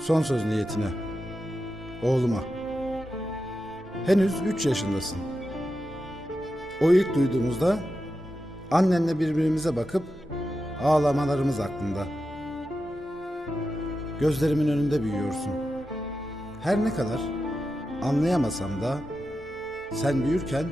Son söz niyetine. Oğluma. Henüz üç yaşındasın. O ilk duyduğumuzda annenle birbirimize bakıp ağlamalarımız aklında. Gözlerimin önünde büyüyorsun. Her ne kadar anlayamasam da sen büyürken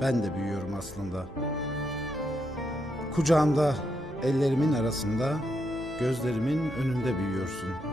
ben de büyüyorum aslında. Kucağımda, ellerimin arasında, gözlerimin önünde büyüyorsun.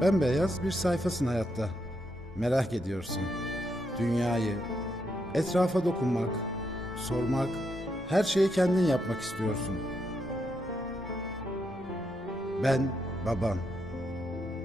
Bembeyaz bir sayfasın hayatta. Merak ediyorsun. Dünyayı, etrafa dokunmak, sormak, her şeyi kendin yapmak istiyorsun. Ben baban.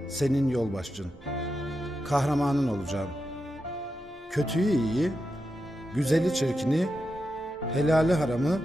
Senin yolbaşçın. Kahramanın olacağım. Kötüyü iyiyi, güzeli çirkini, helali haramı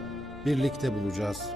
birlikte bulacağız.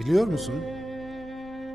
Biliyor musun?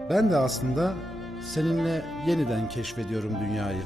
Ben de aslında seninle yeniden keşfediyorum dünyayı.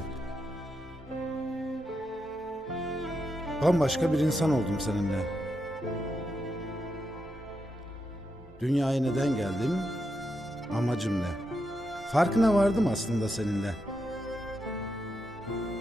Bambaşka bir insan oldum seninle. Dünyaya neden geldim? Amacım ne? Farkına vardım aslında seninle.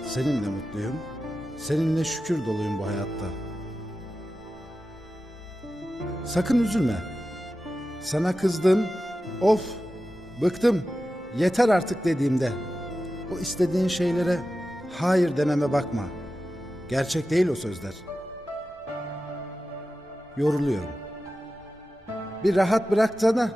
Seninle mutluyum. Seninle şükür doluyum bu hayatta. Sakın üzülme. Sana kızdım. Of, bıktım. Yeter artık dediğimde. O istediğin şeylere hayır dememe bakma. Gerçek değil o sözler. Yoruluyorum. Bir rahat bıraksana.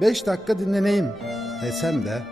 Beş dakika dinleneyim desem de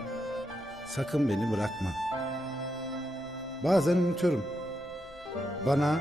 sakın beni bırakma. Bazen unutuyorum. Bana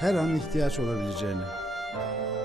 her an ihtiyaç olabileceğini.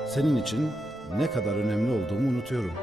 Senin için ne kadar önemli olduğumu unutuyorum.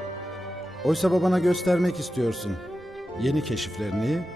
Oysa babana göstermek istiyorsun. Yeni keşiflerini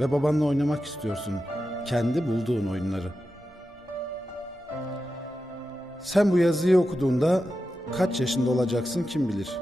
ve babanla oynamak istiyorsun. Kendi bulduğun oyunları. Sen bu yazıyı okuduğunda kaç yaşında olacaksın kim bilir.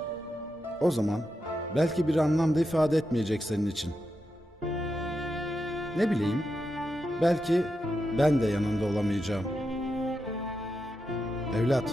O zaman belki bir anlamda ifade etmeyecek senin için. Ne bileyim, belki ben de yanında olamayacağım. Evlat,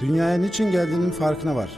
dünyaya niçin geldiğinin farkına var.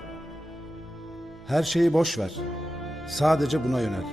Her şeyi boş ver. Sadece buna yönel.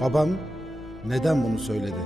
Babam neden bunu söyledi?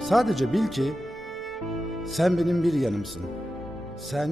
Sadece bil ki sen benim bir yanımsın. Sen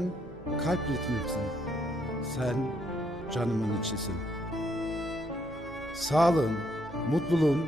kalp ritmimsin. Sen canımın içisin. Sağlığın, mutluluğun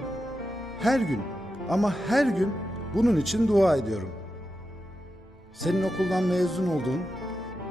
her gün ama her gün bunun için dua ediyorum. Senin okuldan mezun olduğun,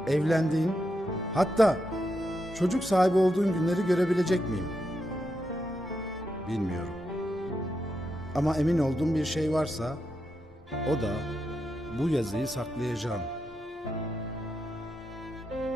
evlendiğin, hatta çocuk sahibi olduğun günleri görebilecek miyim? Bilmiyorum. Ama emin olduğum bir şey varsa o da bu yazıyı saklayacağım.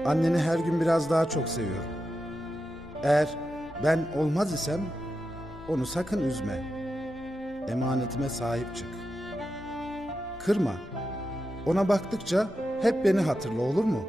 Anneni her gün biraz daha çok seviyorum. Eğer ben olmaz isem onu sakın üzme. Emanetime sahip çık. Kırma. Ona baktıkça hep beni hatırla olur mu?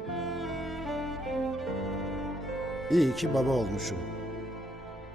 İyi ki baba olmuşum.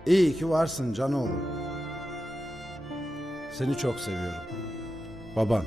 İyi ki varsın can oğlum. Seni çok seviyorum. Baban.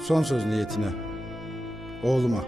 Son söz niyetine. Oğluma.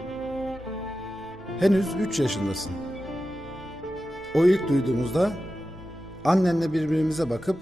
Henüz üç yaşındasın. O ilk duyduğumuzda annenle birbirimize bakıp